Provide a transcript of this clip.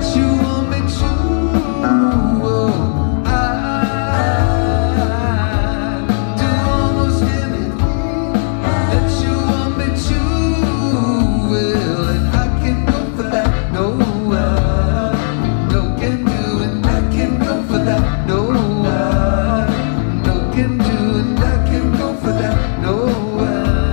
you